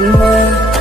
Oh,